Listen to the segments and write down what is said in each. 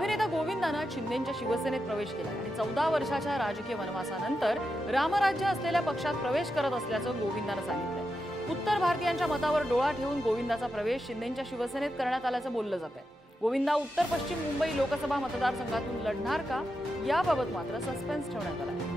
अभिनेता गोविंदानं शिंदेच्या शिवसेनेत प्रवेश केला आणि चौदा वर्षाच्या राजकीय वनवासानंतर रामराज्य असलेल्या पक्षात प्रवेश करत असल्याचं गोविंदानं सांगितलं उत्तर भारतीयांच्या मतावर डोळा ठेवून गोविंदाचा प्रवेश शिंदेच्या शिवसेनेत करण्यात आल्याचं बोललं जात आहे गोविंदा उत्तर पश्चिम मुंबई लोकसभा मतदारसंघातून लढणार का? याबाबत मात्र सस्पेन्स ठेवण्यात आला आहे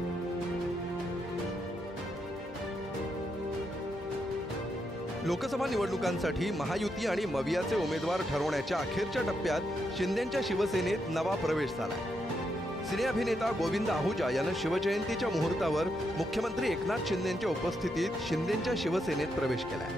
लोकसभा निवडणुकांसाठी महायुती आणि मवियाचे उमेदवार ठरवण्याच्या अखेरच्या टप्प्यात शिंदेच्या शिवसेनेत नवा प्रवेश झाला सिने अभिनेता गोविंद आहुजा यानं शिवजयंतीच्या मुहूर्तावर मुख्यमंत्री एकनाथ शिंदेच्या उपस्थितीत शिंदेच्या शिवसेनेत प्रवेश केलाय.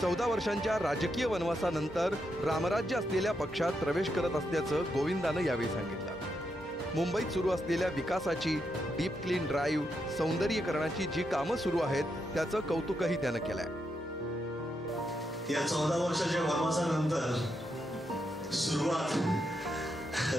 चौदा वर्षांच्या राजकीय वनवासानंतर रामराज्य असलेल्या पक्षात प्रवेश करत असल्याचं गोविंदानं यावेळी सांगितलं. मुंबईत सुरू असलेल्या विकासाची डीप क्लीन ड्राईव्ह सौंदर्यीकरणाची जी कामं सुरू आहेत त्याचं कौतुकही त्यानं केलंय. या चौदा वर्षाच्या वनवासानंतर सुरुवात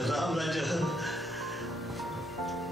रामराज्य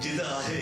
जिथं आहे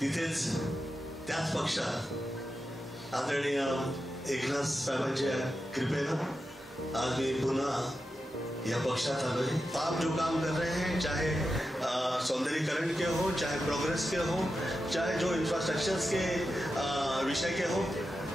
तिथेच त्याच पक्षात आदरणीय एकनाथ साहेबांच्या कृपेनं आज मी पुन्हा या पक्षात आलोय. आप जो काम कर रहे हैं चाहे सौंदर्यकरण सौंदर्यीकरण के हो चाहे प्रोग्रेस के हो चाहे जो इंफ्रास्ट्रक्चर्स के विषय के हो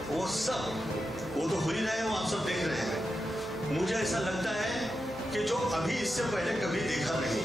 वो सब वो तो हो ही रहे हैं वो आप सब देख रहे हैं। मुझे ऐसा लगता है कि जो अभी इससे पहले कभी देखा नहीं।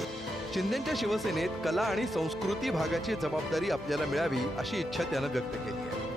शिंदेच्या शिवसेनेत कला आणि संस्कृती भागाची जबाबदारी आपल्याला मिळावी अशी इच्छा त्यानं व्यक्त केली आहे.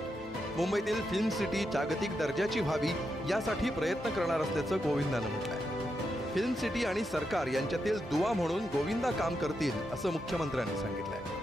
मुंबईतील फिल्म सिटी जागतिक दर्जाची व्हावी यासाठी प्रयत्न करणार असल्याचं गोविंदानं म्हटलंय. फिल्म सिटी आणि सरकार यांच्यातील दुवा म्हणून गोविंदा काम करतील असं मुख्यमंत्र्यांनी सांगितलंय.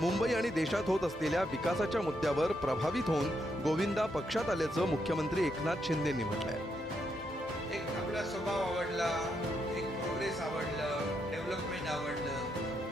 मुंबई आणि देशात होत असलेल्या विकासाच्या मुद्द्यावर प्रभावित होऊन गोविंदा पक्षात आल्याचं मुख्यमंत्री एकनाथ शिंदेंनी म्हटलंय. एक आपला स्वभाव आवडला एक प्रोग्रेस आवडलं डेव्हलपमेंट आवडलं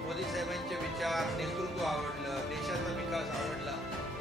मोदी साहेबांचे विचार नेतृत्व आवडलं देशाचा विकास आवडला.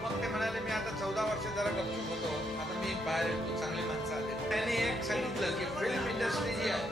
मग ते म्हणाले मी आता चौदा वर्ष जरा गपचूप होतो. आता मी बाहेर येतो चांगली माणसं आले. त्यांनी एक सांगितलं की फिल्म इंडस्ट्री जी आहे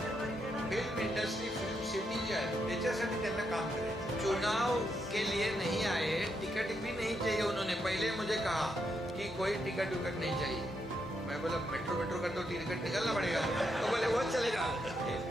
फिल्म इंडस्ट्री फिल्म सिटी जी आहे त्याच्यासाठी त्यांना काम करायचं. चुनाव के लिए नहीं आए टिकट भी नहीं चाहिए उन्होंने। पहले मुझे कहा कि कोई टिकट विकट नहीं चाहिए। मैं बोला मेट्रो मेट्रो का तो टिकट निकलना पड़ेगा। तो बोले वो चलेगा।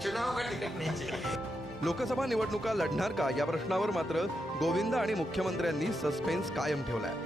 चुनाव का टिकट नहीं चाहिए। लोकसभा निवडणुका लढणार का? या प्रश्नावर मात्र गोविंदा आणि मुख्यमंत्र्यांनी सस्पेन्स कायम ठेवलाय.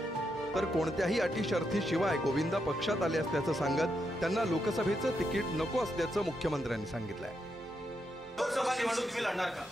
तर कोणत्याही अटी शर्थी शिवाय गोविंदा पक्षात आले असल्याचं सांगत त्यांना लोकसभेचं तिकीट नको असल्याचं मुख्यमंत्र्यांनी सांगितलंय. लोकसभा निवडणूक तुम्ही लढणार का?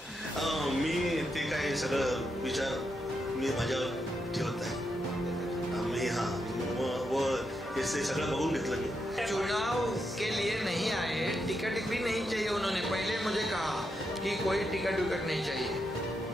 अं, मी ते काय सगळं विचार मी माझ्यावर ठेवत नाही. मी हा व- व हे से सगळं बघून घेतलं मी. चुनाव के लिए नहीं आए टिकट भी नहीं चाहिए उन्होंने. पहले मुझे कहा कि कोई टिकट विकट नहीं चाहिए.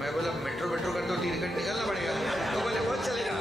मैं बोला मेट्रो मेट्रो का तो टिकट निकालना पड़ेगा. तो बोले वो चलेगा.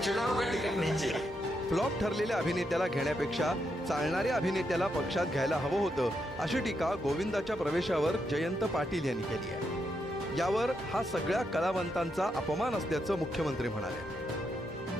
चुनाव का टिकट नहीं चाहिए। फ्लॉप ठरलेल्या अभिनेत्याला घेण्यापेक्षा चालणाऱ्या अभिनेत्याला पक्षात घ्यायला हवं होतं अशी टीका गोविंदाच्या प्रवेशावर जयंत पाटील यांनी केली आहे. यावर हा सगळ्या कलावंतांचा अपमान असल्याचं मुख्यमंत्री म्हणाले.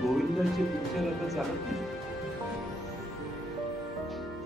गोविंदाचे पिक्चर आता चालत नाही.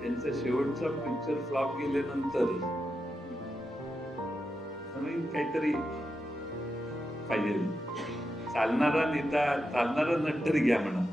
त्यांचा शेवटचा पिक्चर फ्लॉप गेल्यानंतर नवीन काहीतरी पाहिजे चालणारा नेता चालणारा नंतर घ्या म्हणा.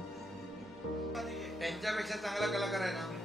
त्यांच्यापेक्षा चांगला कलाकार आहे ना.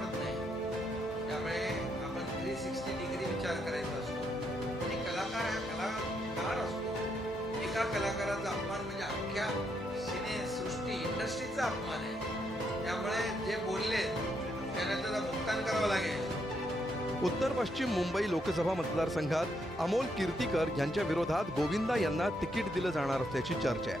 उत्तर पश्चिम मुंबई लोकसभा मतदारसंघात अमोल कीर्तीकर यांच्या विरोधात गोविंदा यांना तिकीट दिलं जाणार असल्याची चर्चा आहे.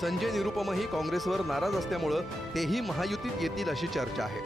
संजय निरुपमही काँग्रेसवर नाराज असल्यामुळं तेही महायुतीत येतील अशी चर्चा आहे.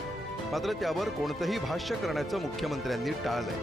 मात्र त्यावर कोणतंही भाष्य करण्याचं मुख्यमंत्र्यांनी टाळलंय.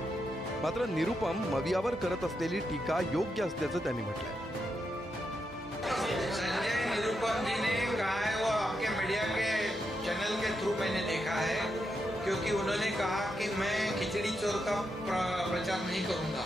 मात्र निरुपम मवियावर करत असलेली टीका योग्य असल्याचं त्यांनी म्हटलंय. क्योंकि उन्होंने कहा कि मैं खिचड़ी चोर का प्रचार नहीं करूँगा।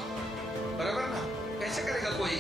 बराबर ना? कैसे करेगा कोई?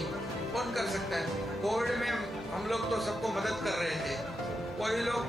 कौन कर सकता है? कोविड में हम लोग तो सबको मदद कर रहे थे। कोई लोग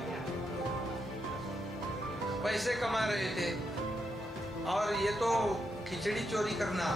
पैसे कमा रहे थे। और ये तो खिचड़ी चोरी करना,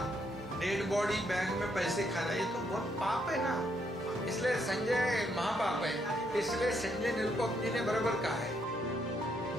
डेड बॉडी बैंक में पैसे खाना, ये तो बहुत पाप है ना? इसलिए संजय महापाप है। इसलिए संजय निरुपम जी ने बराबर कहा है।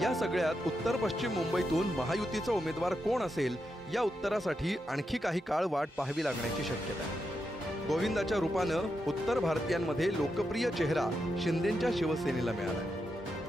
या सगळ्यात उत्तर पश्चिम मुंबईतून महायुतीचा उमेदवार कोण असेल या उत्तरासाठी आणखी काही काळ वाट पाहावी लागण्याची शक्यता आहे. गोविंदाच्या रूपानं उत्तर भारतीयांमध्ये लोकप्रिय चेहरा शिंदेच्या शिवसेनेला मिळाला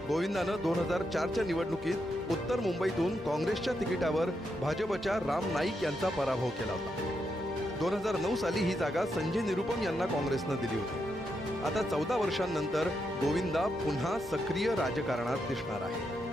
गोविंदानं दोन हजार चारच्या निवडणुकीत उत्तर मुंबईतून काँग्रेसच्या तिकिटावर भाजपच्या राम नाईक यांचा पराभव केला होता. दोन हजार नऊ साली ही जागा संजय निरुपम यांना काँग्रेसनं दिली होती. आता चौदा वर्षांनंतर गोविंदा पुन्हा सक्रिय राजकारणात दिसणार आहे.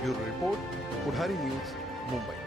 bureau report Pudhari news Mumbai